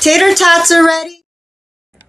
Tater tots are ready.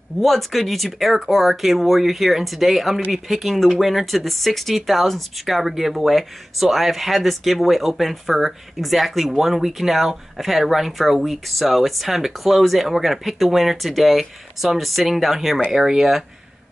What's good YouTube? Erik or Arcade Warrior here and today I'm going to be picking the winner to the 60,000 subscriber giveaway. So I have had this giveaway open for exactly one week now. I've had it running for a week so it's time to close it and we're going to pick the winner today. So I'm just sitting down here in my area.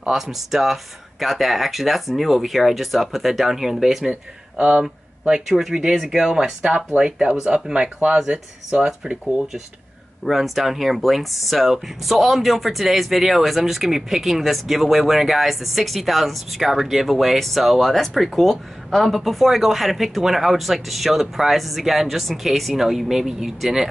Awesome stuff. Got that. Actually that's new over here. I just uh, put that down here in the basement. Um, like two or three days ago my stoplight that was up in my closet so that's pretty cool. Just runs down here and blinks. So, so all I'm doing for today's video is I'm just going to be picking this giveaway winner, guys, the 60,000 subscriber giveaway. So uh, that's pretty cool. Um, but before I go ahead and pick the winner, I would just like to show the prizes again, just in case, you know, you maybe you didn't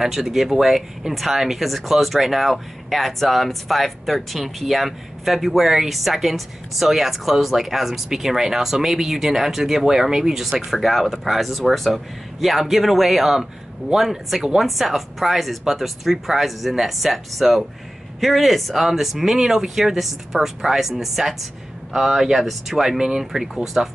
enter the giveaway in time because it's closed right now at, um, it's 5.13 p.m. February 2nd. So yeah, it's closed like as I'm speaking right now. So maybe you didn't enter the giveaway or maybe you just like forgot what the prizes were. So yeah, I'm giving away, um, one it's like a one set of prizes but there's three prizes in that set. So here it is. Um, this minion over here this is the first prize in the set. Uh, yeah this two-eyed minion pretty cool stuff.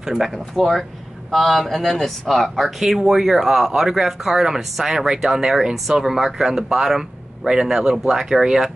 Put him back on the floor. Um, and then this uh, arcade warrior uh, autograph card. I'm gonna sign it right down there in silver marker on the bottom right in that little black area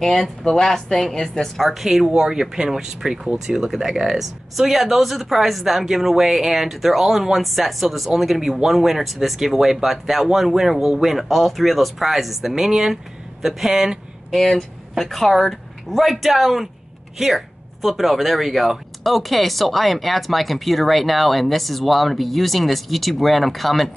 and the last thing is this Arcade Warrior pin, which is pretty cool too. Look at that, guys. So yeah, those are the prizes that I'm giving away, and they're all in one set, so there's only going to be one winner to this giveaway, but that one winner will win all three of those prizes. The minion, the pin, and the card right down here. Flip it over. There we go. Okay, so I am at my computer right now, and this is why I'm going to be using this YouTube random comment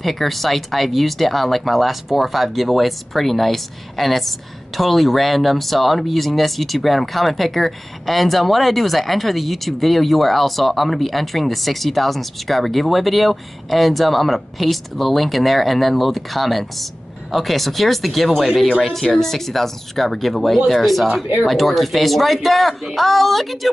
picker site. I've used it on like my last four or five giveaways. It's pretty nice, and it's totally random. So I'm going to be using this YouTube random comment picker, and um, what I do is I enter the YouTube video URL. So I'm going to be entering the 60,000 subscriber giveaway video, and um, I'm going to paste the link in there and then load the comments. Okay, so here's the giveaway video right here, the 60,000 subscriber giveaway. There's uh, my dorky face right there. Oh, look at you,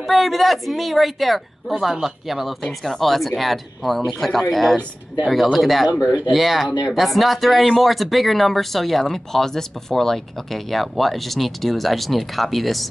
baby. That's me right there. Hold on, look. Yeah, my little thing's gonna. Oh, that's an ad. Hold on, let me click off the ad. There we go. Look at that. Yeah, that's not there anymore. It's a bigger number. So yeah, let me pause this before like. Okay, yeah. What I just need to do is I just need to copy this.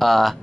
Uh,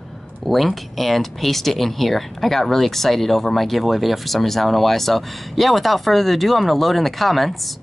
link and paste it in here. I got really excited over my giveaway video for some reason, I don't know why. So, yeah, without further ado, I'm to load in the comments.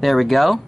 There we go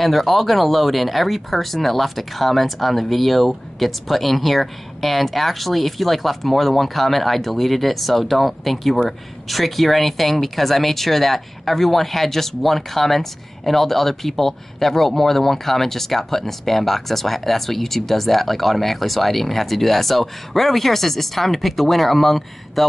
and they're all gonna load in. Every person that left a comment on the video gets put in here, and actually, if you like left more than one comment, I deleted it, so don't think you were tricky or anything, because I made sure that everyone had just one comment, and all the other people that wrote more than one comment just got put in the spam box. That's what that's what YouTube does that like automatically, so I didn't even have to do that. So right over here says it's time to pick the winner among the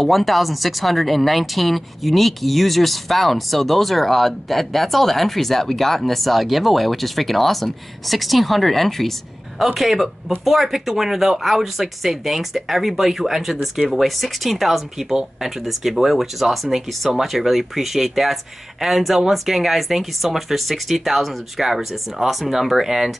1,619 unique users found. So those are uh, that that's all the entries that we got in this uh, giveaway, which is freaking awesome. 1,600 entries. Okay, but before I pick the winner though, I would just like to say thanks to everybody who entered this giveaway. 16,000 people entered this giveaway, which is awesome. Thank you so much. I really appreciate that. And uh, once again, guys, thank you so much for 60,000 subscribers. It's an awesome number, and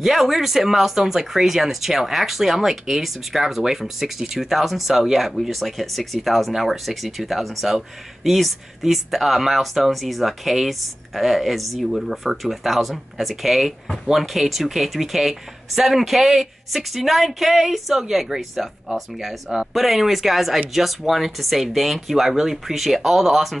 yeah, we're just hitting milestones like crazy on this channel. Actually, I'm like 80 subscribers away from 62,000. So yeah, we just like hit 60,000. Now we're at 62,000. So these these uh, milestones, these uh, Ks, uh, as you would refer to a thousand as a K, 1K, 2K, 3K, 7K, 69K. So yeah, great stuff. Awesome, guys. Uh, but anyways, guys, I just wanted to say thank you. I really appreciate all the awesome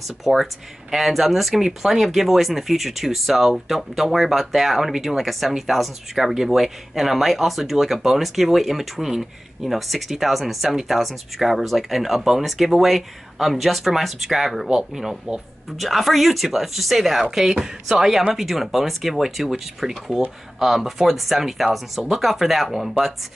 support. And um, there's gonna be plenty of giveaways in the future too. So don't don't worry about that. I'm gonna be doing like a 70,000 subscriber giveaway, and I might also do like a bonus giveaway in between. You know, 60,000 and 70,000 subscribers, like an, a bonus giveaway, um, just for my subscriber. Well, you know, well for YouTube, let's just say that, okay? So, uh, yeah, I might be doing a bonus giveaway, too, which is pretty cool, um, before the 70,000, so look out for that one. But,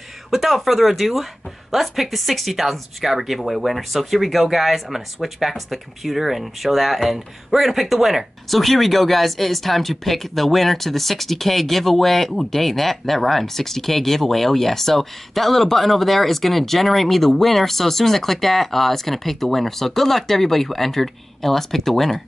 without further ado, let's pick the 60,000 subscriber giveaway winner. So, here we go, guys. I'm to switch back to the computer and show that, and we're to pick the winner. So, here we go, guys. It is time to pick the winner to the 60k giveaway. Ooh, dang, that, that rhymes. 60k giveaway, oh, yeah. So, that little button over there is to generate me the winner, so as soon as I click that, uh, it's to pick the winner. So, good luck to everybody who entered, and let's pick the winner.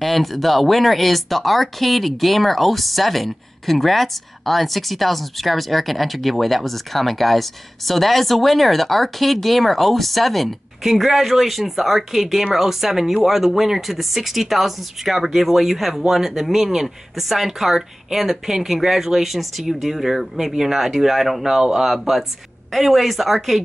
And the winner is the Arcade Gamer 07. Congrats on 60,000 subscribers. Erik and enter giveaway. That was his comment, guys. So that is the winner, the Arcade Gamer 07. Congratulations, the Arcade Gamer 07. You are the winner to the 60,000 subscriber giveaway. You have won the minion, the signed card, and the pin. Congratulations to you, dude. Or maybe you're not a dude, I don't know. Uh, but Anyways, the Arcade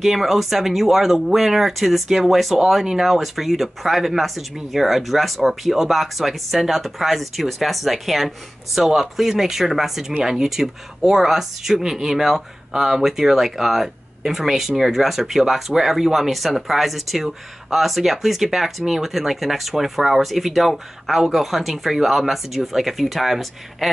Gamer 07, you are the winner to this giveaway. So all I need now is for you to private message me your address or PO box so I can send out the prizes to you as fast as I can. So uh, please make sure to message me on YouTube or us. Shoot me an email um, with your like. Uh, information, your address, or PO box, wherever you want me to send the prizes to. Uh, so yeah, please get back to me within like the next 24 hours. If you don't, I will go hunting for you. I'll message you like a few times, and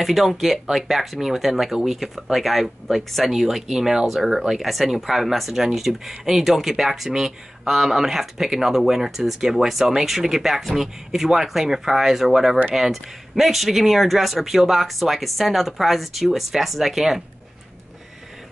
if you don't get like back to me within like a week, if like I like send you like emails or like I send you a private message on YouTube, and you don't get back to me, um, I'm gonna have to pick another winner to this giveaway. So make sure to get back to me if you want to claim your prize or whatever, and make sure to give me your address or PO box so I can send out the prizes to you as fast as I can.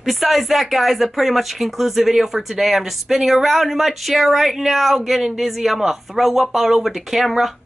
Besides that, guys, that pretty much concludes the video for today. I'm just spinning around in my chair right now, getting dizzy. I'm gonna throw up all over the camera.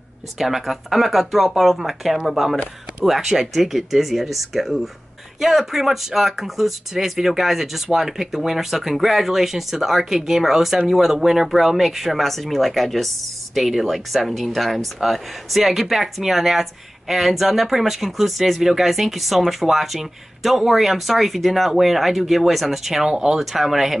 Just kidding, I'm not gonna, I'm not gonna throw up all over my camera, but I'm gonna, ooh, actually I did get dizzy. I just got, ooh. Yeah, that pretty much uh, concludes today's video, guys. I just wanted to pick the winner, so congratulations to the Arcade Gamer 07. You are the winner, bro. Make sure to message me like I just stated like 17 times. Uh, so yeah, get back to me on that. And um, that pretty much concludes today's video, guys. Thank you so much for watching. Don't worry, I'm sorry if you did not win. I do giveaways on this channel all the time when I hit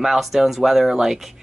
milestones, whether like...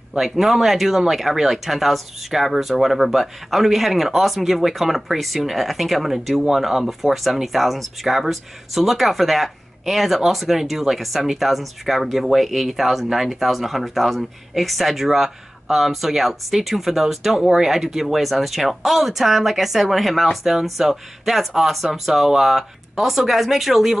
Like, normally I do them like every like 10,000 subscribers or whatever, but I'm to be having an awesome giveaway coming up pretty soon. I think I'm to do one um, before 70,000 subscribers. So look out for that. And I'm also to do like a 70,000 subscriber giveaway, 80,000, 90,000, 100,000, etc. Um, so yeah, stay tuned for those. Don't worry, I do giveaways on this channel all the time, like I said, when I hit milestones, so that's awesome. So, uh, also, guys, make sure to leave a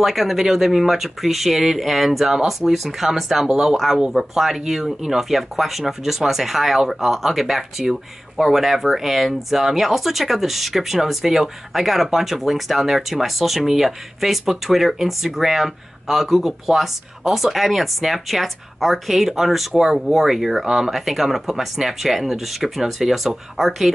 like on the video. That'd be much appreciated. And um, also leave some comments down below. I will reply to you. You know, if you have a question or if you just want to say hi, I'll, I'll, I'll get back to you or whatever. And um, yeah, also check out the description of this video. I got a bunch of links down there to my social media, Facebook, Twitter, Instagram, uh, Google Plus. Also, add me on Snapchat, arcade underscore warrior. Um, I think I'm going to put my Snapchat in the description of this video. So, arcade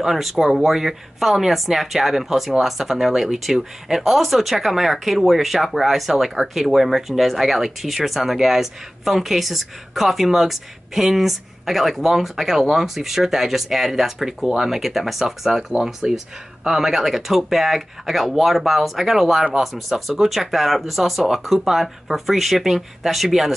underscore warrior. Follow me on Snapchat. I've been posting a lot of stuff on there lately, too. And also, check out my Arcade Warrior shop where I sell, like, Arcade Warrior merchandise. I got, like, t-shirts on there, guys. Phone cases, coffee mugs, pins, I got like long, I got a long sleeve shirt that I just added. That's pretty cool. I might get that myself because I like long sleeves. Um, I got like a tote bag. I got water bottles. I got a lot of awesome stuff. So go check that out. There's also a coupon for free shipping. That should be on the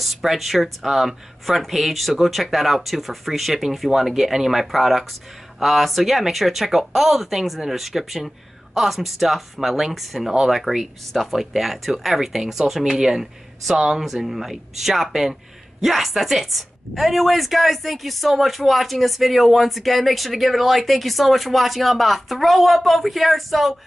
Spreadshirt um, front page. So go check that out too for free shipping if you want to get any of my products. Uh, so yeah, make sure to check out all the things in the description. Awesome stuff, my links and all that great stuff like that to everything. Social media and songs and my shopping. Yes, that's it. Anyways, guys, thank you so much for watching this video once again. Make sure to give it a like. Thank you so much for watching. About to throw up over here. So,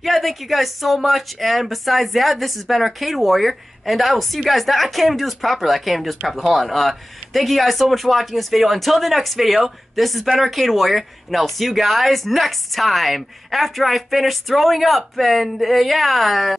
yeah, thank you guys so much. And besides that, this has been Arcade Warrior. And I will see you guys now. I can't even do this properly. I can't even do this properly. Hold on. Uh, thank you guys so much for watching this video. Until the next video, this has been Arcade Warrior. And I'll see you guys next time. After I finish throwing up. And, uh, yeah.